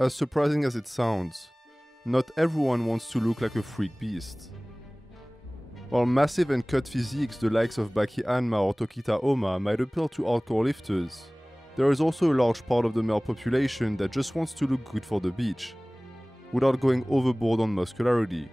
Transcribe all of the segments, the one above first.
As surprising as it sounds, not everyone wants to look like a freak beast. While massive and cut physiques the likes of Baki Hanma or Tokita Ohma might appeal to hardcore lifters, there is also a large part of the male population that just wants to look good for the beach, without going overboard on muscularity.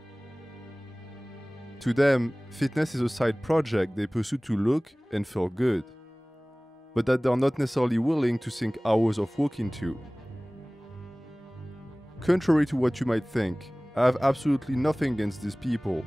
To them, fitness is a side project they pursue to look and feel good, but that they're not necessarily willing to sink hours of work into. Contrary to what you might think, I have absolutely nothing against these people,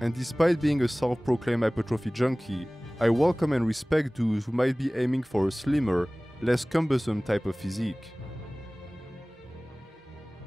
and despite being a self proclaimed hypertrophy junkie, I welcome and respect those who might be aiming for a slimmer, less cumbersome type of physique.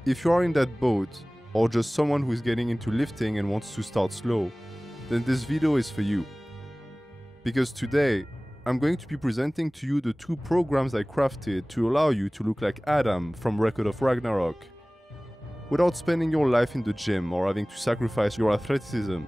If you are in that boat, or just someone who is getting into lifting and wants to start slow, then this video is for you. Because today, I'm going to be presenting to you the two programs I crafted to allow you to look like Adam from Record of Ragnarok, without spending your life in the gym or having to sacrifice your athleticism.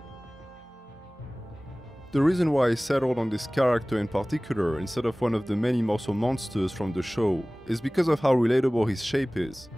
The reason why I settled on this character in particular instead of one of the many muscle monsters from the show is because of how relatable his shape is.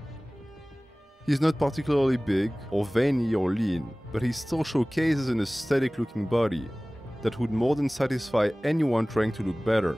He's not particularly big or veiny or lean, but he still showcases an aesthetic looking body that would more than satisfy anyone trying to look better.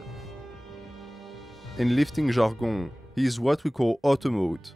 In lifting jargon, he is what we call auto mode,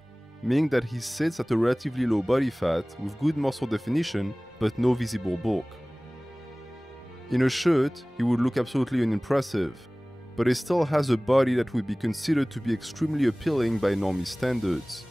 meaning that he sits at a relatively low body fat with good muscle definition but no visible bulk. In a shirt, he would look absolutely unimpressive, but he still has a body that would be considered to be extremely appealing by normie standards.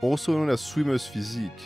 Also known as swimmer's physique,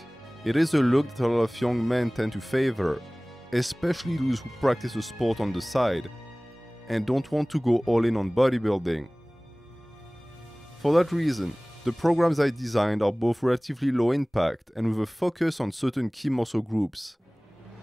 it is a look that a lot of young men tend to favor, especially those who practice a sport on the side and don't want to go all in on bodybuilding. For that reason, the programs I designed are both relatively low impact and with a focus on certain key muscle groups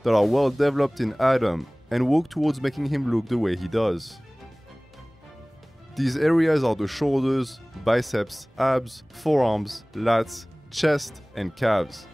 that are well developed in Adam and work towards making him look the way he does. These areas are the shoulders, biceps, abs, forearms, lats, chest, and calves.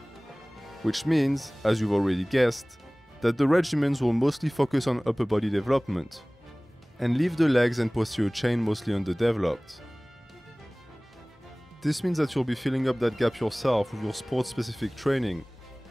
Which means, as you've already guessed, that the regimens will mostly focus on upper body development and leave the legs and posterior chain mostly underdeveloped. This means that you'll be filling up that gap yourself with your sport specific training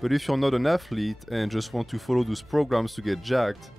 but if you're not an athlete and just want to follow those programs to get jacked,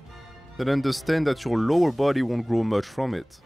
then understand that your lower body won't grow much from it.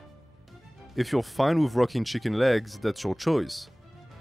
If you're fine with rocking chicken legs, that's your choice.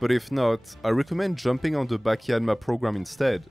But if not, I recommend jumping on the Baki Hanma program instead.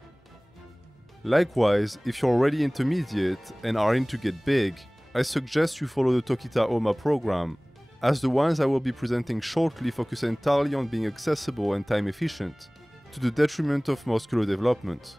Likewise, if you're already intermediate and are in to get big, I suggest you follow the Tokita Ohma program, as the ones I will be presenting shortly focus entirely on being accessible and time efficient to the detriment of muscular development.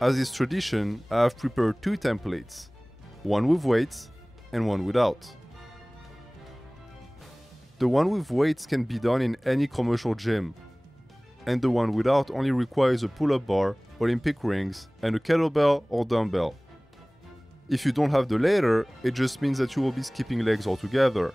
As is tradition, I have prepared two templates, one with weights and one without. The one with weights can be done in any commercial gym, and the one without only requires a pull-up bar, Olympic rings, and a kettlebell or dumbbell. If you don't have the latter, it just means that you will be skipping legs altogether.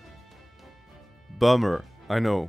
Bummer, I know.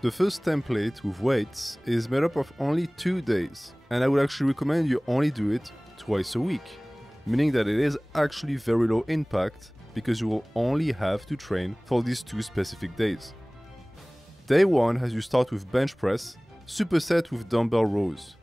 The first template with weights is made up of only two days, and I would actually recommend you only do it twice a week, meaning that it is actually very low impact because you will only have to train for these two specific days. Day 1 has you start with bench press, superset with dumbbell rows.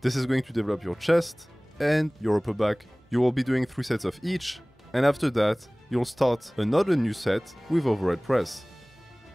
This is going to develop your chest and your upper back. You will be doing 3 sets of each, and after that, you'll start another new set with overhead press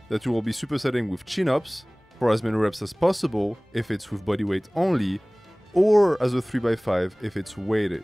that you will be supersetting with chin-ups for as many reps as possible if it's with body weight only, or as a 3x5 if it's weighted.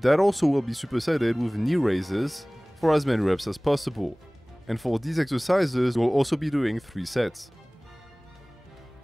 That also will be supersetted with knee raises for as many reps as possible. And for these exercises, you'll also be doing 3 sets.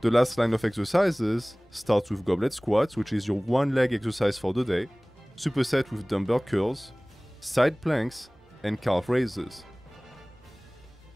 The last line of exercises starts with goblet squats, which is your one leg exercise for the day, superset with dumbbell curls, side planks, and calf raises.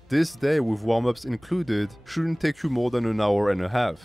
This day with warm-ups included shouldn't take you more than an hour and a half.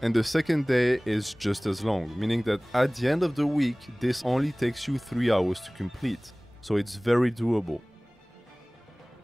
And the second day is just as long, meaning that at the end of the week, this only takes you 3 hours to complete, so it's very doable.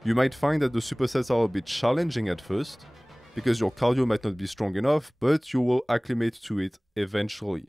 You might find that the supersets are a bit challenging at first, because your cardio might not be strong enough, but you will acclimate to it eventually.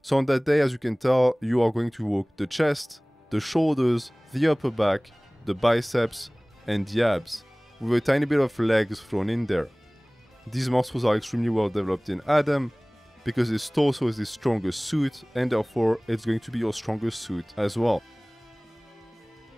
So on that day, as you can tell, you are going to work the chest, the shoulders, the upper back, the biceps, and the abs, with a tiny bit of legs thrown in there. These muscles are extremely well developed in Adam, because his torso is his strongest suit, and therefore it's going to be your strongest suit as well.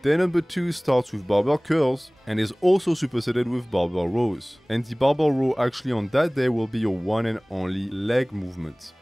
Day number 2 starts with barbell curls and is also supersetted with barbell rows. And the barbell row actually on that day will be your one and only leg movement.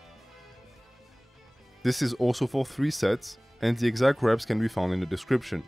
This is also for 3 sets and the exact reps can be found in the description.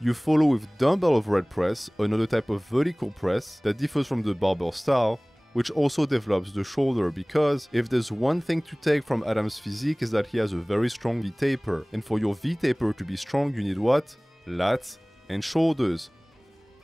You follow with dumbbell overhead press, another type of vertical press that differs from the barbell style which also develops the shoulder because if there's one thing to take from Adam's physique is that he has a very strong V-taper and for your V-taper to be strong you need what? Lats and shoulders.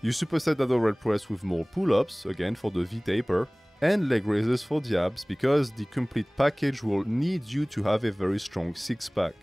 You superset that overhead press with more pull-ups, again for the V-taper, and leg raises for the abs because the complete package will need you to have a very strong six-pack.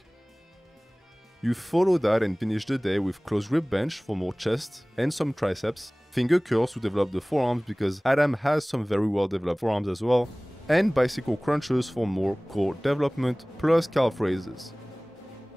You follow that and finish the day with close grip bench for more chest and some triceps, finger curls to develop the forearms because Adam has some very well developed forearms as well, and bicycle crunches for more core development, plus calf raises.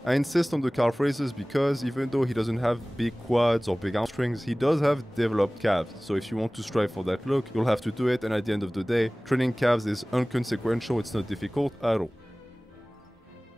I insist on the calf raises because even though he doesn't have big quads or big hamstrings, he does have developed calves. So if you want to strive for that look, you'll have to do it and at the end of the day, training calves is unconsequential, it's not difficult at all.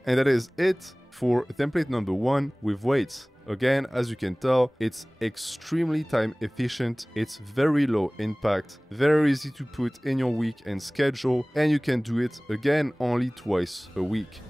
And that is it for template number one with weights. Again, as you can tell, it's extremely time efficient, it's very low impact, very easy to put in your week and schedule, and you can do it again only twice a week.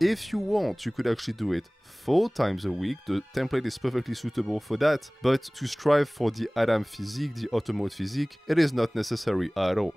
If you want, you could actually do it four times a week. The template is perfectly suitable for that, but to strive for the Adam physique, the Automode physique, it is not necessary at all.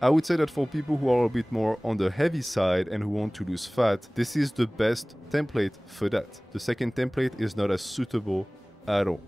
I would say that for people who are a bit more on the heavy side and who want to lose fat, this is the best template for that. The second template is not as suitable at all.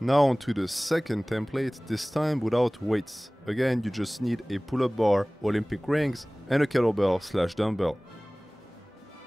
Now onto the second template, this time without weights. Again, you just need a pull-up bar, Olympic rings, and a kettlebell slash dumbbell.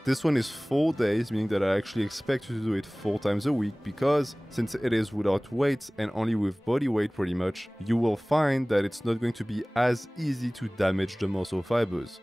This one is 4 days, meaning that I actually expect you to do it 4 times a week because since it is without weights and only with body weight pretty much, you will find that it's not going to be as easy to damage the muscle fibers.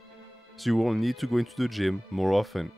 So you will need to go into the gym more often.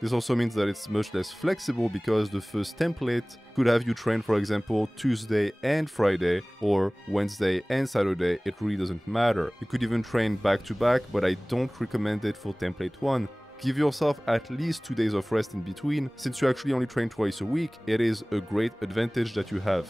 This also means that it's much less flexible because the first template could have you train for example Tuesday and Friday or Wednesday and Saturday, it really doesn't matter. You could even train back to back but I don't recommend it for template 1 Give yourself at least two days of rest in between. Since you actually only train twice a week, it is a great advantage that you have.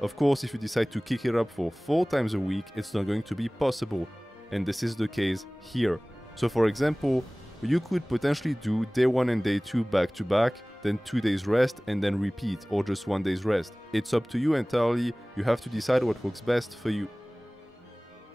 Of course, if you decide to kick it up for four times a week, it's not going to be possible. And this is the case here. So for example, you could potentially do day 1 and day 2 back to back, then 2 days rest and then repeat, or just 1 day's rest. It's up to you entirely, you have to decide what works best for you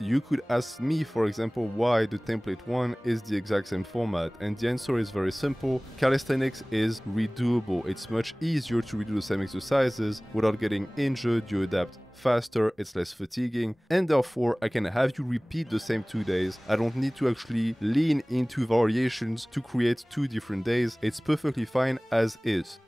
you could ask me, for example, why the template 1 is the exact same format, and the answer is very simple. Calisthenics is redoable. It's much easier to redo the same exercises without getting injured, you adapt faster, it's less fatiguing, and therefore I can have you repeat the same two days. I don't need to actually lean into variations to create two different days. It's perfectly fine as is.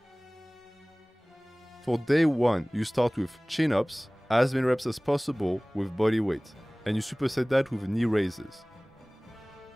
For day 1, you start with chin-ups, as many reps as possible with body weight and you superset that with knee raises.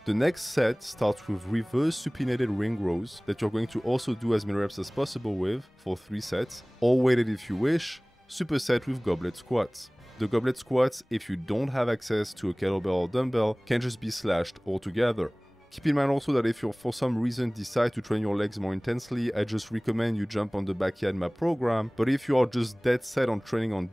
The next set starts with reverse supinated ring rows that you're going to also do as many reps as possible with for 3 sets, or weighted if you wish, superset with goblet squats. The goblet squats, if you don't have access to a kettlebell or dumbbell, can just be slashed altogether. Keep in mind also that if you for some reason decide to train your legs more intensely, I just recommend you jump on the Baki Hanma program, but if you are just dead set on training on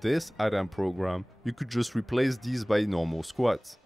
this Adam program, you could just replace these by normal squats.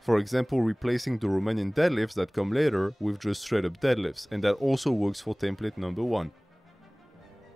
For example, replacing the Romanian deadlifts that come later with just straight up deadlifts, and that also works for template number 1.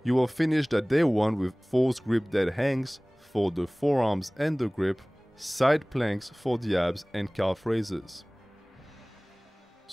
You will finish that day 1 with false grip dead hangs for the forearms and the grip, side planks for the abs and calf raises.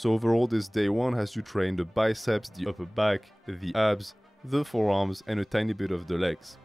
So overall this day 1 has you train the biceps, the upper back, the abs, the forearms and a tiny bit of the legs.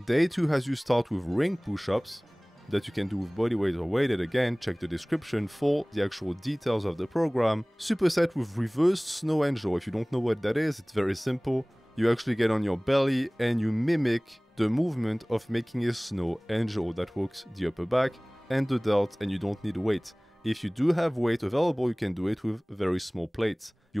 Day 2 has you start with ring push-ups that you can do with body weight or weighted again, check the description for the actual details of the program. Superset with reversed snow angel, if you don't know what that is, it's very simple. You actually get on your belly and you mimic the movement of making a snow angel that works the upper back and the delts and you don't need weight. If you do have weight available, you can do it with very small plates. You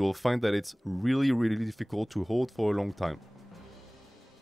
will find that it's really, really difficult to hold for a long time.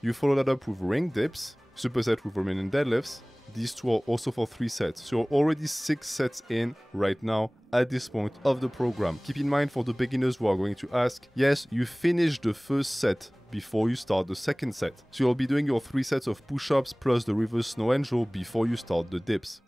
You follow that up with ring dips, superset with Romanian deadlifts. These two are also for 3 sets, so you're already 6 sets in right now at this point of the program. Keep in mind for the beginners who are going to ask, yes, you finish the first set before you start the second set. So you'll be doing your 3 sets of push-ups plus the reverse snow angel before you start the dips.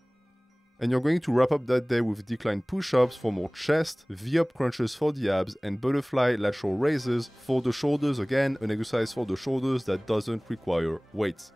And you're going to wrap up that day with decline push-ups for more chest, V-up crunches for the abs, and butterfly lateral raises for the shoulders, again, an exercise for the shoulders that doesn't require weights.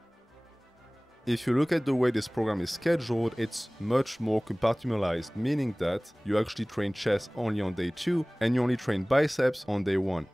If you look at the way this program is scheduled, it's much more compartmentalized, meaning that you actually train chest only on day 2 and you only train biceps on day 1.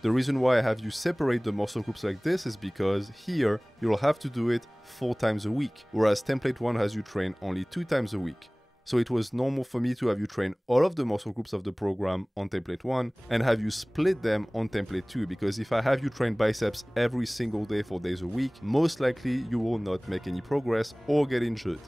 The reason why I have you separate the muscle groups like this is because here you'll have to do it 4 times a week, whereas template 1 has you train only 2 times a week. So it was normal for me to have you train all of the muscle groups of the program on template 1 and have you split them on template 2 because if I have you train biceps every single day four days a week, most likely you will not make any progress or get injured.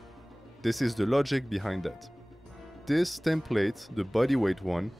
This is the logic behind that. This template, the bodyweight one,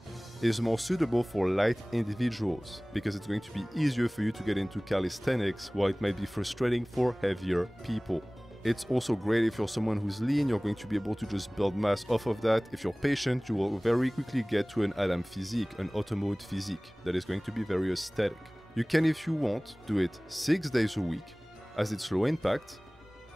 is more suitable for light individuals because it's going to be easier for you to get into calisthenics while it might be frustrating for heavier people. It's also great if you're someone who's lean, you're going to be able to just build mass off of that. If you're patient, you will very quickly get to an Adam physique, an automode physique that is going to be very aesthetic. You can, if you want, do it 6 days a week as it's low impact,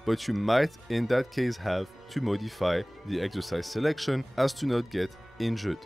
but you might in that case have to modify the exercise selection as to not get injured.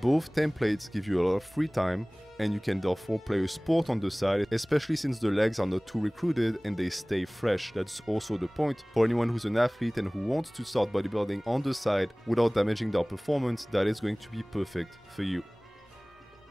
Both templates give you a lot of free time and you can therefore play a sport on the side, especially since the legs are not too recruited and they stay fresh. That's also the point for anyone who's an athlete and who wants to start bodybuilding on the side without damaging their performance, that is going to be perfect for you.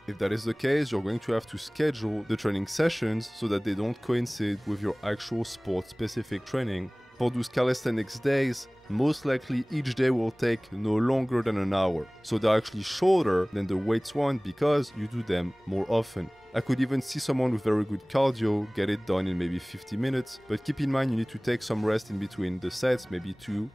If that is the case, you're going to have to schedule the training sessions so that they don't coincide with your actual sport specific training. For those calisthenics days, most likely each day will take no longer than an hour, so they're actually shorter than the weights one because you do them more often. I could even see someone with very good cardio get it done in maybe 50 minutes, but keep in mind you need to take some rest in between the sets, maybe 2-3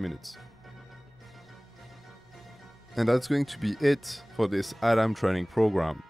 minutes. And that's going to be it for this Adam training program.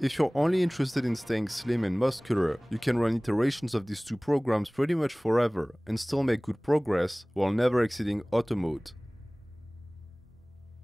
If you're only interested in staying slim and muscular, you can run iterations of these two programs pretty much forever and still make good progress while never exceeding auto mode.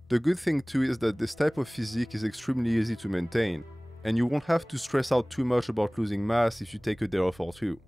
The good thing too is that this type of physique is extremely easy to maintain, and you won't have to stress out too much about losing mass if you take a day off or two.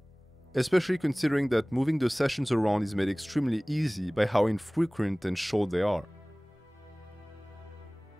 Especially considering that moving the sessions around is made extremely easy by how infrequent and short they are.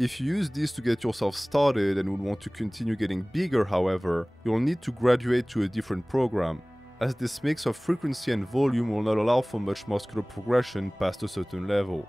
If you use this to get yourself started and would want to continue getting bigger however, you'll need to graduate to a different program, as this mix of frequency and volume will not allow for much muscular progression past a certain level.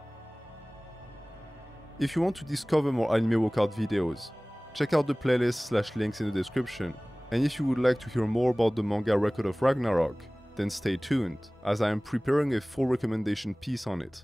If you want to discover more anime workout videos, check out the playlist slash links in the description, and if you would like to hear more about the manga Record of Ragnarok, then stay tuned, as I am preparing a full recommendation piece on it.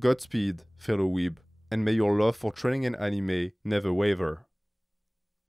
Godspeed, fellow weeb and may your love for training and anime never waver.